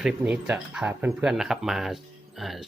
คลิปนี้จะพาเพื่อนๆนะครับ มา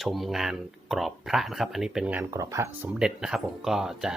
ชมงานกรอบพระนะครับ อันนี้เป็นงานกรอบพระสมเด็จนะครับ ผมก็จะ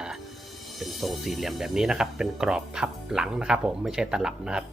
เป็นทรงสี่เหลี่ยมแบบนี้นะครับ เป็นกรอบพับหลังนะครับ ผมไม่ใช่ตลับนะครับ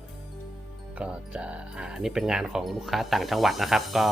ก็จะอันนี้เป็นงานของลูกค้าต่างจังหวัดนะครับ ก็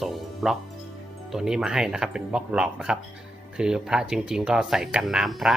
ส่งบล็อกตัวนี้มาให้นะครับ เป็นบล็อกหลอกนะครับ คือพระจริง ๆ ก็ใส่กันน้ำพระ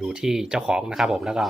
ดูที่เจ้าของนะครับ ผมแล้วก็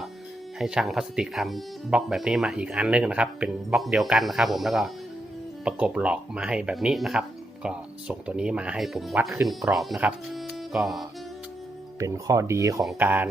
ให้ช่างพลาสติกทำบล็อกแบบนี้มาอีกอันนึงนะครับ เป็นบล็อกเดียวกันนะครับ ผมแล้วก็ประกบหลอกมาให้แบบนี้นะครับ ก็ส่งตัวนี้มาให้ผมวัดขึ้นกรอบนะครับ ก็เป็นข้อดีของการ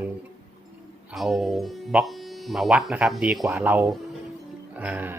เอาบล็อกมาวัดนะครับ ดีกว่าเราอ่า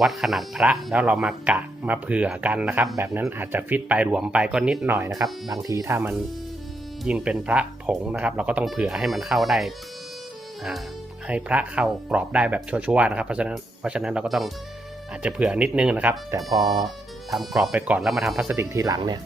วัดขนาดพระแล้วเรามากะมาเผื่อกันนะครับ แบบนั้นอาจจะฟิตไปหลวมไปก็นิดหน่อยนะครับ บางทีถ้ามันยิ่งเป็นพระผงนะครับ เราก็ต้องเผื่อให้มันเข้าได้อ่า ให้พระเข้ากรอบได้แบบชัวร์ๆนะครับ เพราะฉะนั้นเพราะฉะนั้นเราก็ต้องอาจจะเผื่อนิดนึงนะครับ แต่พอทำกรอบไปก่อนแล้วมาทำพลาสติกทีหลังเนี่ย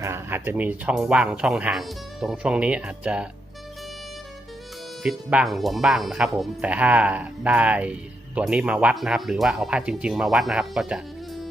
อาอาจจะมีช่องว่างช่องห่าง ตรงช่วงนี้อาจจะฟิตบ้างหวมบ้างนะครับ ผมแต่ถ้าได้ตัวนี้มาวัดนะครับ หรือว่าเอาผ้าจริง ๆ มาวัดนะครับ ก็จะ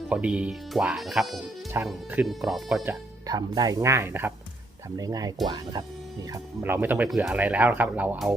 พอดีกว่านะครับ ผมช่างขึ้นกรอบก็จะทำได้ง่ายนะครับทำได้ง่ายกว่านะครับ นี่ครับเราไม่ต้องไปเผื่ออะไรแล้วนะครับ เราเอา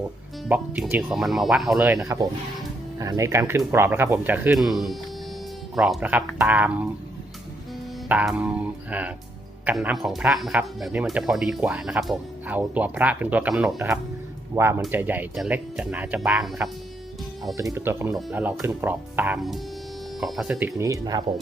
บล็อกจริง ๆ ของมันมาวัดเอาเลยนะครับผมในการขึ้นกรอบนะครับ ผมจะขึ้นกรอบนะครับตามตามกันน้ำของพระนะครับ แบบนี้มันจะพอดีกว่านะครับ ผมเอาตัวพระเป็นตัวกำหนดนะครับ ว่ามันจะใหญ่จะเล็กจะหนาจะบางนะครับ เอาตัวนี้เป็นตัวกำหนดแล้วเราขึ้นกรอบตามกรอบพลาสติกนี้นะครับผม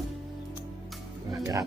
นะครับ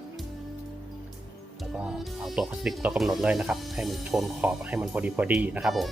แล้วก็เอาตัวพลาสติกตัวกำหนดเลยนะครับ ให้มันโทนขอบให้มันพอดีพอดีนะครับผม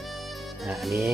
อ่าอันนี้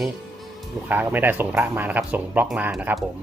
ลูกค้าก็ไม่ได้ส่งพระมานะครับ ส่งบล็อกมานะครับผม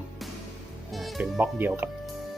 อ่าเป็นบล็อกเดียวกับ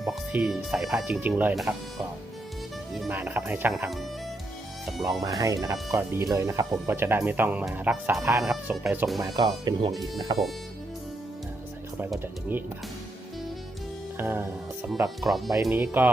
บล็อกที่ใส่พระจริง ๆ เลยนะครับ ก็นี่มานะครับให้ช่างทำสำรองมาให้นะครับ ก็ดีเลยนะครับ ผมก็จะได้ไม่ต้องมารักษาผ้านะครับ ส่งไปส่งมาก็เป็นห่วงอีกนะครับ ผมใส่เข้าไปก็จะอย่างนี้นะครับอ่าสำหรับกรอบใบนี้ก็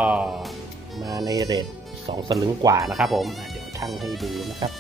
มาในเรท สองสลึงกว่านะครับ ผมเดี๋ยวช่างให้ดูนะครับ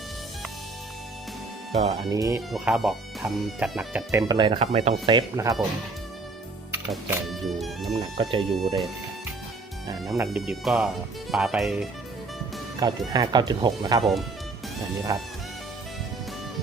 ก็อันนี้ลูกค้าบอกทำจัดหนักจัดเต็มไปเลยนะครับ ไม่ต้องเซฟนะครับผมก็จะอยู่น้ำหนักก็จะอยู่เรทน้ำหนักดิบๆก็ปาไป 9.5 9.6 นะครับผมอันนี้ครับ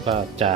ก็จะ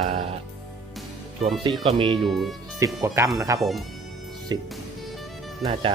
รวมซิก็มีอยู่ 10 กว่ากรัมนะครับผม 10 น่าจะ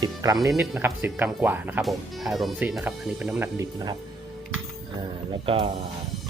10 กรัมนิดๆนะครับ 10 กรัมกว่านะครับผมถ้ารมซินะครับอันนี้เป็นน้ำหนักดิบนะครับแล้วก็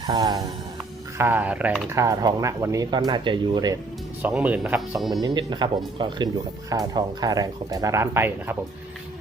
ถ้าค่าแรงค่าทองณวันนี้ก็น่าจะอยู่เรท20,000นะครับ20,000นิดๆนะครับผมก็ขึ้นอยู่กับค่าทองค่าแรงของแต่ละร้านไปนะครับผม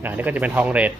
อ่านี่ก็จะเป็นทองเรท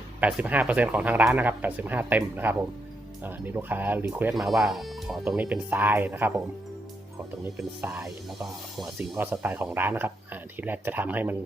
85%ของทางร้านนะครับ 85 เต็มนะครับผมอ่านี่ลูกค้ารีเควสมาว่าขอตรงนี้เป็นทรายนะครับผมขอตรงนี้เป็นทรายแล้วก็หัวสิงก็สไตล์ของร้านนะครับอ่าทีแรกจะทำให้มัน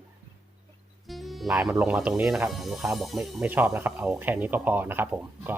ลายมันลงมาตรงนี้นะครับ ลูกค้าบอกไม่ไม่ชอบนะครับ เอาแค่นี้ก็พอนะครับผมก็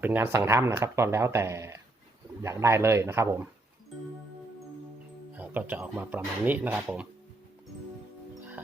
เป็นงานสั่งทำนะครับ ก็แล้วแต่อยากได้เลยนะครับผมก็จะออกมาประมาณนี้นะครับผม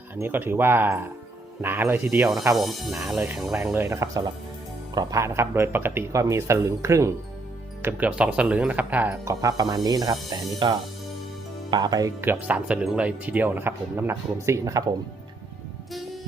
อันนี้ก็ถือว่าหนาเลยทีเดียวนะครับ ผมหนาเลยแข็งแรงเลยนะครับสำหรับกรอบผ้านะครับ โดยปกติก็มีสลึงครึ่ง เกือบเกือบสองสลึงนะครับ ถ้ากรอบผ้าประมาณนี้นะครับ แต่อันนี้ก็ปาไปเกือบสามสลึงเลยทีเดียวนะครับ ผมน้ำหนักรวมซินะครับผม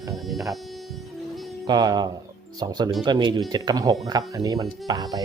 อ่านี่นะครับ ก็สองสลึงก็มีอยู่เจ็ดกรัมหกนะครับ อันนี้มันปาไป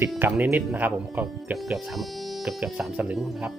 สิบกรัมนิดๆนะครับ ผมก็เกือบเกือบสามเกือบเกือบสามสลึงนะครับ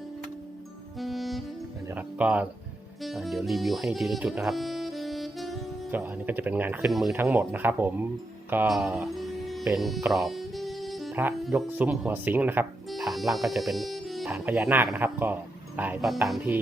อันนี้ครับก็เดี๋ยวรีวิวให้ทีละจุดนะครับ ก็อันนี้ก็จะเป็นงานขึ้นมือทั้งหมดนะครับ ผมก็เป็นกรอบพระยกซุ้มหัวสิงนะครับ ฐานล่างก็จะเป็นฐานพญานาคนะครับ ก็ลายก็ตามที่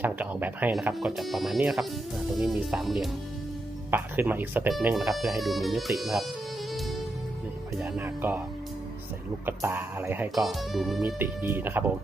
ช่างจะออกแบบให้นะครับ ก็จะประมาณนี้นะครับตรงนี้มีสามเหลี่ยม ปะขึ้นมาอีกสเต็ปหนึ่งนะครับ เพื่อให้ดูมีมิตินะครับนี่พญานาคก็ใส่ลูกกระตาอะไรให้ก็ดูมีมิติดีนะครับผม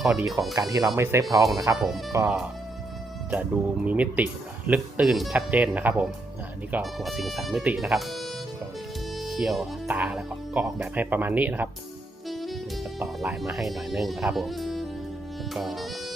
ข้อดีของการที่เราไม่เซฟทองนะครับ ผมก็จะดูมีมิติลึกตื้นชัดเจนนะครับผมอ่านี่ก็หัวสิงสามมิตินะครับก็เขี้ยวตาแล้วก็ก็ออกแบบให้ประมาณนี้นะครับนี่ก็ต่อลายมาให้หน่อยนึงนะครับผมแล้วก็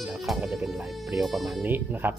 ด้านข้างก็จะเป็นลายเปรียวประมาณนี้นะครับ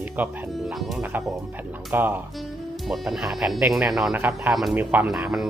นี้ก็แผ่นหลังนะครับ ผมแผ่นหลังก็หมดปัญหาแผ่นเด้งแน่นอนนะครับ ถ้ามันมีความหนามัน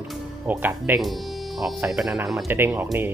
โอกาสเด้งออกใส่ไปนานๆมันจะเด้งออกนี่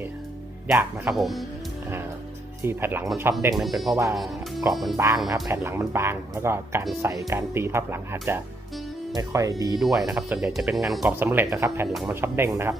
ยากนะครับ ผมที่แผ่นหลังมันชอบเด้งนั้นเป็นเพราะว่ากรอบมันบางนะครับ แผ่นหลังมันบาง แล้วก็การใส่การตีพับหลังอาจจะไม่ค่อยดีด้วยนะครับ ส่วนใหญ่จะเป็นงานกรอบสำเร็จนะครับ แผ่นหลังมันชอบเด้งนะครับ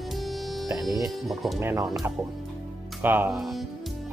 แต่อันนี้หมดห่วงแน่นอนนะครับ ผมก็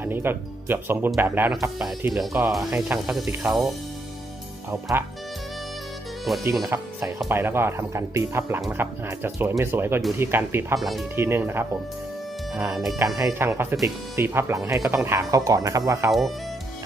อันนี้ก็เกือบสมบูรณ์แบบแล้วนะครับแต่ที่เหลือก็ให้ช่างพลาสติกเขา เอาพระตัวจริงนะครับ ใส่เข้าไปแล้วก็ทำการตีพับหลังนะครับอาจจะสวยไม่สวยก็อยู่ที่การตีพับหลังอีกทีนึงนะครับ ผมในการให้ช่างพลาสติกตีพับหลังให้ก็ต้องถามเขาก่อนนะครับ ว่าเขา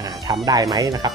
าทำได้ไหมนะครับ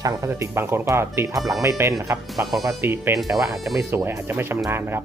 ช่างพลาสติกบางคนก็ตีพับหลังไม่เป็นนะครับ บางคนก็ตีเป็นแต่ว่าอาจจะไม่สวยอาจจะไม่ชำนาญนะครับ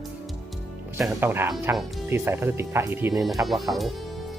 เพราะฉะนั้นต้องถามช่างที่ใส่พลาสติกพระอีกทีนึงนะครับ ว่าเขา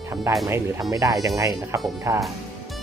ทำได้ไหมหรือทำไม่ได้ยังไงนะครับ ผมถ้า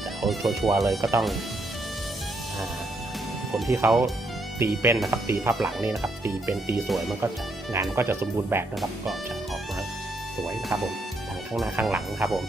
จะเอาชัวร์เลยก็ต้อง คนที่เขาตีเป็นนะครับตีภาพหลังนี่นะครับ ตีเป็นตีสวยมันก็จะงานมันก็จะสมบูรณ์แบบนะครับ ก็จะออกมาสวยนะครับผมทั้งข้างหน้าข้างหลังนะครับผม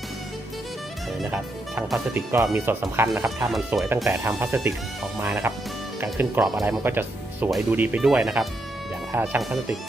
เออนะครับช่างพลาสติกก็มีส่วนสำคัญนะครับ ถ้ามันสวยตั้งแต่ทำพลาสติกออกมานะครับ การขึ้นกรอบอะไรมันก็จะสวยดูดีไปด้วยนะครับ อย่างถ้าช่างพลาสติก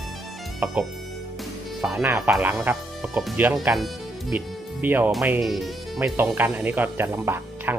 ประกบฝาหน้าฝาหลังนะครับ ประกบเยื้องกันบิดเบี้ยวไม่ไม่ตรงกัน อันนี้ก็จะลำบากช่าง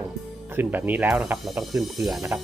ขึ้นแบบนี้แล้วนะครับ เราต้องขึ้นเผื่อนะครับ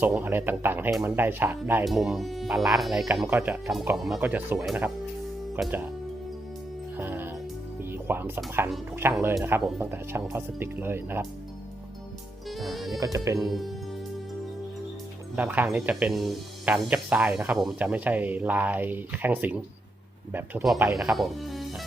ทรงอะไรต่างๆ ให้มันได้ฉากได้มุมบาลานซ์อะไรกันมันก็จะทำกล่องออกมาก็จะสวยนะครับ ก็จะมีความสำคัญทุกช่างเลยนะครับ ผมตั้งแต่ช่างพลาสติกเลยนะครับอันนี้ก็จะเป็นด้านข้างนี้จะเป็นการยับทรายนะครับ ผมจะไม่ใช่ลายแข้งสิงแบบทั่วๆไปนะครับ ผม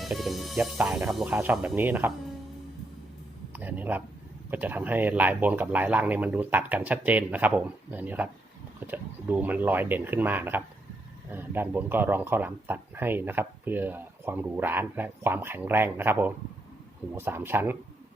ก็จะเป็นยับทรายนะครับ ลูกค้าชอบแบบนี้นะครับอันนี้ครับ ก็จะทำให้ลายบนกับลายล่างเนี่ยมันดูตัดกันชัดเจนนะครับผมอันนี้ครับก็จะดูมันลอยเด่นขึ้นมานะครับอ่าด้านบนก็รองข้าวหลามตัดให้นะครับ เพื่อความหรูหราและความแข็งแรงนะครับผมหูสามชั้น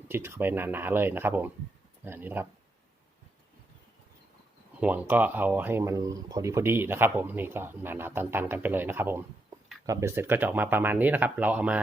ที่เข้าไปหนาๆเลยนะครับผมอันนี้นะครับ ห่วงก็เอาให้มันพอดีพอดีนะครับ ผมนี่ก็หนาๆตันๆกันไปเลยนะครับผม ก็เบ็ดเสร็จก็จะออกมาประมาณนี้นะครับ เราเอามา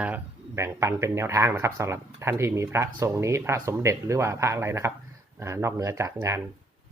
แบ่งปันเป็นแนวทางนะครับสำหรับท่านที่มีพระทรงนี้พระสมเด็จหรือว่าพระอะไรนะครับอนอกเหนือจากงาน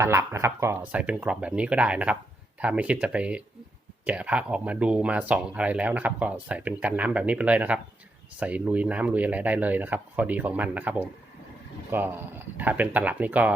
ตลับนะครับ ก็ใส่เป็นกรอบแบบนี้ก็ได้นะครับ ถ้าไม่คิดจะไปแกะพระออกมาดูมาส่องอะไรแล้วนะครับ ก็ใส่เป็นกันน้ำแบบนี้ไปเลยนะครับ ใส่ลุยน้ำลุยอะไรได้เลยนะครับ ข้อดีของมันนะครับผมก็ถ้าเป็นตลับนี่ก็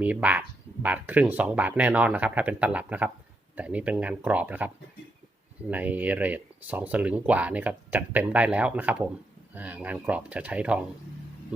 มีบาทบาทครึ่งสองบาทแน่นอนนะครับ ถ้าเป็นตลับนะครับ แต่นี่เป็นงานกรอบนะครับ ในเรทสองสลึงกว่านี่ก็จัดเต็มได้แล้วนะครับผมงานกรอบจะใช้ทอง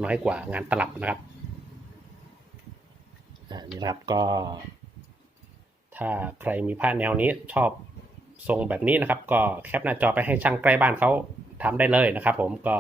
น้อยกว่างานตลับนะครับนี่นะครับก็ ถ้าใครมีผ้าแนวนี้ชอบทรงแบบนี้นะครับ ก็แคปหน้าจอไปให้ช่างใกล้บ้านเขาทำได้เลยนะครับ ผมก็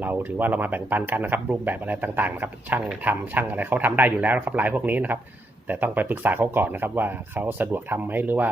เราถือว่าเรามาแบ่งปันกันนะครับ รูปแบบอะไรต่างๆนะครับ ช่างทำช่างอะไรเขาทำได้อยู่แล้วนะครับลายพวกนี้นะครับ แต่ต้องไปปรึกษาเขาก่อนนะครับ ว่าเขาสะดวกทำไหมหรือว่า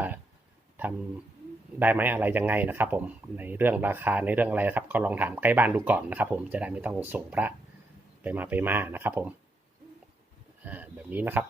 ทำ ได้ไหมอะไรยังไงนะครับ ผมในเรื่องราคาในเรื่องอะไรครับ ก็ลองถามใกล้บ้านดูก่อนนะครับ ผมจะได้ไม่ต้องส่งพระไปมาไปมานะครับ ผมแบบนี้นะครับ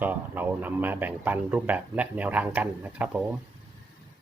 ก็เรานำมาแบ่งปันรูปแบบและแนวทางกันนะครับ ผม